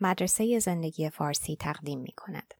مدرسه زندگی فارسی تقدیم می کند.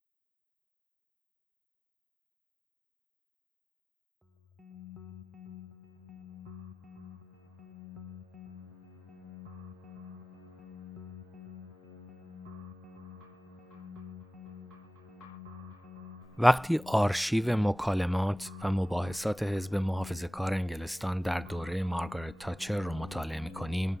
وقتی آرشیو مکالمات و مباحثات حزب محافظ کار انگلستان در دوره مارگارت تاچر رو مطالعه می کنیم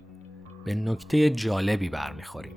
به نکته جالبی برمیخوریم.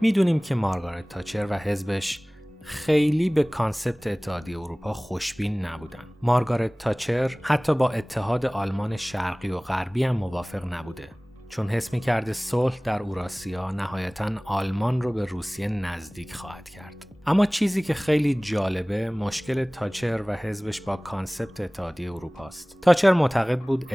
می‌دونیم که مارگارت تاچر و حزبش خیلی به concept اتحادیه اروپا خوشبین نبودن. مارگارت تاچر حتی با اتحاد آلمان شرقی و غربی هم موافق نبوده. چون حس می کرده صلح در اوراسیا نهایتا آلمان رو به روسیه نزدیک خواهد کرد. اما چیزی که خیلی جالبه مشکل تاچر و حزبش با concept اتحادیه اروپا است. تاچر معتقد بود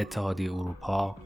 اتحادیه اروپا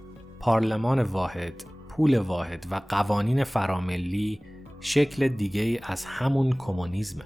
پارلمان واحد، پول واحد و قوانین فراملی شکل دیگه از همون کمونیسمه.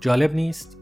جالب نیست؟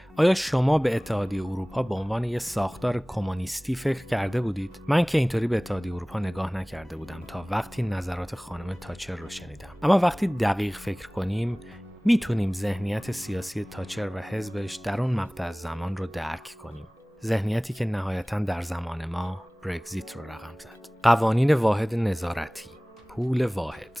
آیا شما به اتحادیه اروپا به عنوان یک ساختار کمونیستی فکر کرده بودید؟ من که اینطوری به اتحادیه اروپا نگاه نکرده بودم تا وقتی نظرات خانم تاچر رو شنیدم. اما وقتی دقیق فکر کنیم می‌تونیم ذهنیت سیاسی تاچر و حزبش در اون مقطع زمان رو درک کنیم. ذهنیتی که نهایتا در زمان ما برگزیت رو رقم زد. قوانین واحد نظارتی، پول واحد،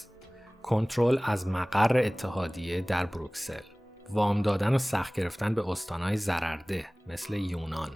کنترل از مقر اتحادیه در بروکسل، وام دادن و سخت گرفتن به استانهای زررده مثل یونان.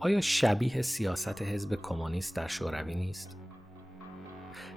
آیا شبیه سیاست حزب کمونیست در شوروی نیست؟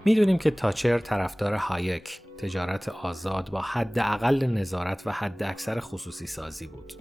می‌دونیم که تاچر طرفدار هایک تجارت آزاد با حداقل نظارت و حد اکثر خصوصی سازی بود.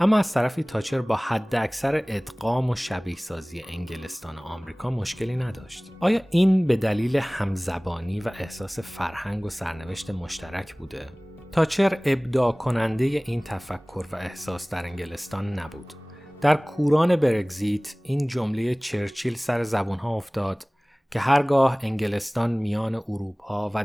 اما از طرفی تاچر با حد اکثر ادغام و شبیه سازی انگلستان و آمریکا مشکلی نداشت. آیا این به دلیل همزبانی و احساس فرهنگ و سرنوشت مشترک بوده؟ تاچر ابداع کننده این تفکر و احساس در انگلستان نبود. در کوران برگزیت این جمله چرچیل سر زبونها افتاد که هرگاه انگلستان میان اروپا و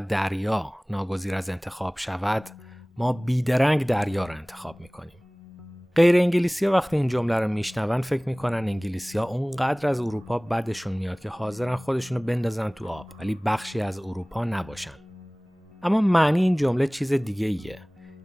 دریا ناگزیر از انتخاب شود ما بیدرنگ دریا را انتخاب می‌کنیم غیر انگلیسی ها وقتی این جمله رو میشنون فکر می‌کنن انگلیسی ها اونقدر از اروپا بدشون میاد که حاضرن خودشون رو بندازن تو آب ولی بخشی از اروپا نباشن اما معنی این جمله چیز دیگه ایه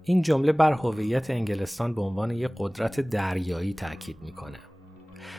این جمله بر هویت انگلستان به عنوان یک قدرت دریایی تاکید می‌کنه.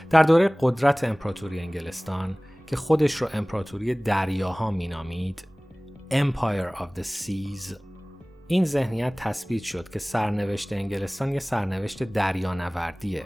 در دوره قدرت امپراتوری انگلستان که خودش رو امپراتوری دریاها مینامید Empire of the Seas این ذهنیت تثبیت شد که سرنوشت انگلستان یه سرنوشت دریانوردیه.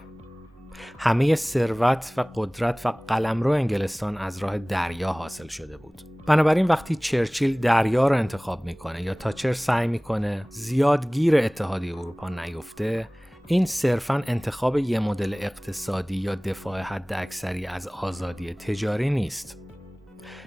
همه ثروت و قدرت و قلمرو انگلستان از راه دریا حاصل شده بود بنابراین وقتی چرچیل دریا رو انتخاب می‌کنه یا تاچر سعی می‌کنه زیاد گیر اتحادیه اروپا نیفته این صرفا انتخاب یه مدل اقتصادی یا دفاع حد اکثری از آزادی تجاری نیست.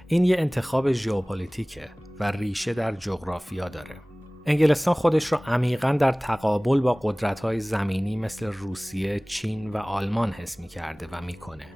این یه انتخاب ژئوپلیتیکه و ریشه در جغرافیا داره. انگلستان خودش رو عمیقا در تقابل با قدرت‌های زمینی مثل روسیه، چین و آلمان حس می کرده و می‌کنه.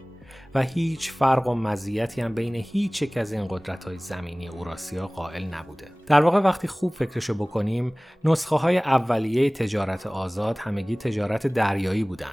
و هیچ فرق و مزیتی هم بین هیچ یک از این قدرت های زمینی اوراسیا قائل نبوده. در واقع وقتی خوب فکرشو بکنیم نسخه های اولیه تجارت آزاد همگی تجارت دریایی بودن.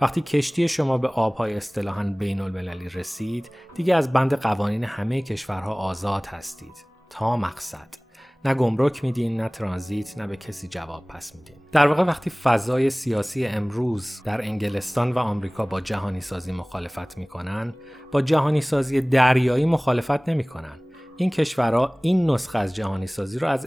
وقتی کشتی شما به آبهای اصطلاحا بین المللی رسید دیگه از بند قوانین همه کشورها آزاد هستید. تا مقصد. نه گمرک میدین نه ترانزیت نه به کسی جواب پس میدین. در واقع وقتی فضای سیاسی امروز در انگلستان و آمریکا با جهانی سازی مخالفت می‌کنن با جهانی سازی دریایی مخالفت نمی‌کنن. این کشورها این نسخه از جهانی سازی رو از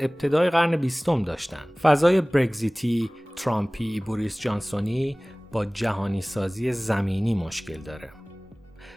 ابتدای قرن بیستم داشتن. فضای برگزیتی، ترامپی، بوریس جانسونی با جهانی سازی زمینی مشکل داره.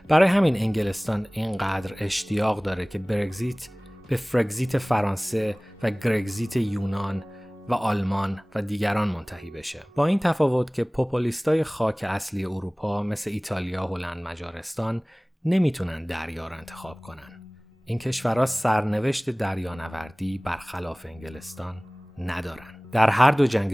برای همین انگلستان اینقدر اشتیاق داره که برگزیت به فرگزیت فرانسه و گرگزیت یونان و آلمان و دیگران منتهی بشه. با این تفاوت که پوپولیستای خاک اصلی اروپا مثل ایتالیا، هلند، مجارستان نمی‌تونن دریا رو انتخاب کنن. این کشورها سرنوشت دریانوردی برخلاف انگلستان ندارن. در هر دو جنگ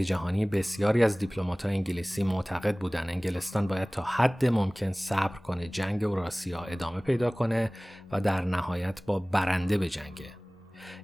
جهانی بسیاری از دیپلمات‌های انگلیسی معتقد بودند انگلستان باید تا حد ممکن صبر کنه جنگ اوراسیا ادامه پیدا کنه و در نهایت با برنده به جنگه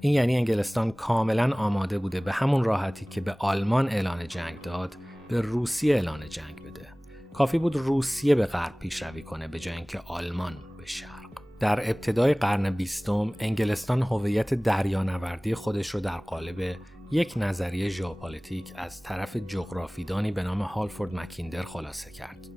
این یعنی انگلستان کاملا آماده بوده به همون راحتی که به آلمان اعلان جنگ داد به روسیه اعلان جنگ بده. کافی بود روسیه به غرب پیشروی کنه به جای اینکه آلمان به شرق. در ابتدای قرن بیستم انگلستان هویت دریانوردی خودش رو در قالب یک نظریه ژئوپلیتیک از طرف جغرافیدانی به نام هالفورد مکیندر خلاصه کرد.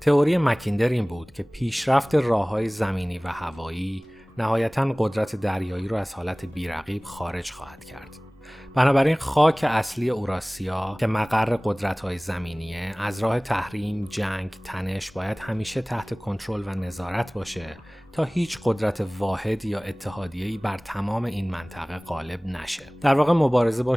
تئوری مکیندر این بود که پیشرفت راههای زمینی و هوایی نهایتا قدرت دریایی را از حالت بیرقیب خارج خواهد کرد. بنابراین خاک اصلی اوراسیا که مقر قدرت زمینیه از راه تحریم، جنگ، تنش باید همیشه تحت کنترل و نظارت باشه تا هیچ قدرت واحد یا اتحادیه‌ای بر تمام این منطقه غالب نشه. در واقع مبارزه با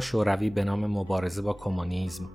شوروی به نام مبارزه با کمونیسم،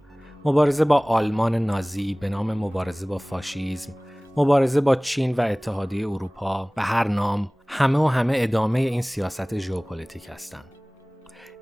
مبارزه با آلمان نازی به نام مبارزه با فاشیسم، مبارزه با چین و اتحادیه اروپا به هر نام همه و همه ادامه این سیاست ژئوپلیتیک هستند.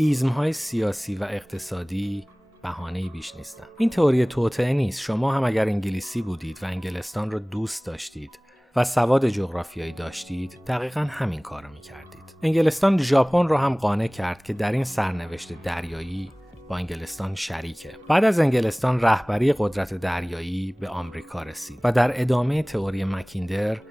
ایزم های سیاسی و اقتصادی بهانه بیش نیستن این تئوری توطئه نیست. شما هم اگر انگلیسی بودید و انگلستان را دوست داشتید و سواد جغرافیایی داشتید دقیقا همین کار رو می‌کردید. انگلستان ژاپن را هم قانع کرد که در این سرنوشت دریایی با انگلستان شریکه. بعد از انگلستان رهبری قدرت دریایی به آمریکا رسید و در ادامه تئوری مکیندر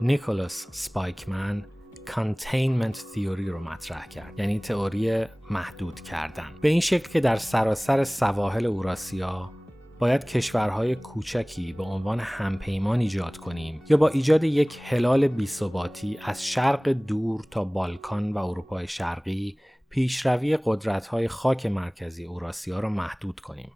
نیکولاس سپایکمن containment theory رو مطرح کرد. یعنی تئوری محدود کردن. به این شکل که در سراسر سواحل اوراسیا باید کشورهای کوچکی به عنوان همپیمان ایجاد کنیم یا با ایجاد یک هلال بیثباتی از شرق دور تا بالکان و اروپای شرقی پیشروی قدرت‌های خاک مرکزی اوراسیا را محدود کنیم.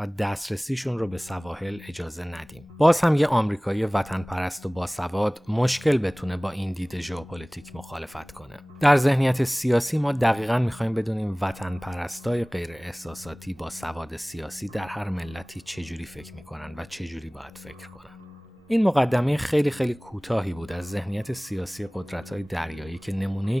و دسترسیشون رو به سواحل اجازه ندیم. باز هم یه آمریکایی وطن پرست و باسواد مشکل بتونه با این دید ژئوپلیتیک مخالفت کنه. در ذهنیت سیاسی ما دقیقا می‌خوایم بدونیم وطن پرستای غیر احساساتی با سواد سیاسی در هر ملتی چجوری فکر می‌کنن و چجوری باید فکر کنن. این مقدمه خیلی خیلی کوتاهی بود از ذهنیت سیاسی قدرت های دریایی که نمونه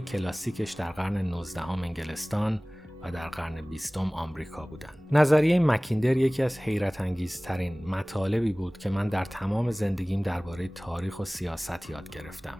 کلاسیکش در قرن 19 انگلستان و در قرن بیستم آمریکا بودند. نظریه مکیندر یکی از حیرت انگیزترین مطالبی بود که من در تمام زندگیم درباره تاریخ و سیاست یاد گرفتم.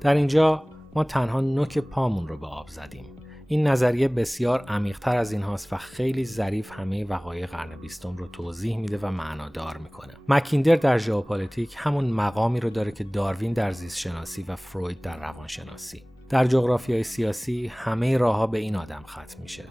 در اینجا ما تنها نوک پامون رو به آب زدیم. این نظریه بسیار عمیقتر از این هاست و خیلی ظریف همه وقایع قرن بیستم رو توضیح میده و معنادار می‌کنه. مکیندر در ژئوپلیتیک همون مقامی رو داره که داروین در زیست شناسی و فروید در روانشناسی. در جغرافیای سیاسی همه راهها به این آدم ختم میشه.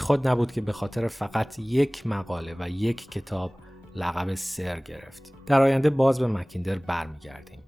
خود نبود که به خاطر فقط یک مقاله و یک کتاب لقب سر گرفت. در آینده باز به مکیندر برمیگردیم.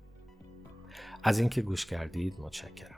از اینکه گوش کردید متشکرم.